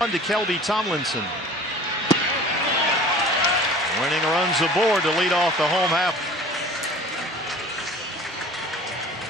On to Kelby Tomlinson. Winning runs aboard to lead off the home half.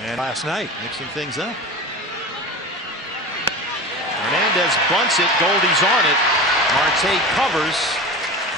And last night. mixing things up. Hernandez bunts it. Goldie's on it. Marte covers.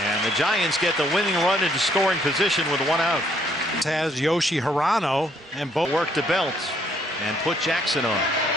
And the Giants get the winning run into scoring position with one out. Has Yoshi Hirano and both Work to belt and put Jackson on.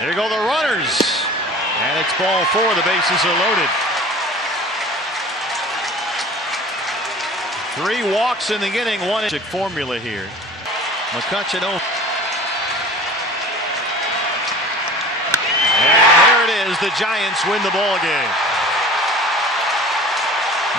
There go the runners. And it's ball four. The bases are loaded. Three walks in the inning. One formula here. McCutchen oh. And there it is. The Giants win the ball game.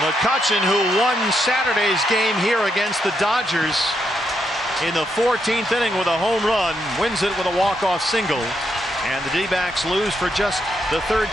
McCutchen, who won Saturday's game here against the Dodgers in the 14th inning with a home run, wins it with a walk-off single. And the D-backs lose for just the third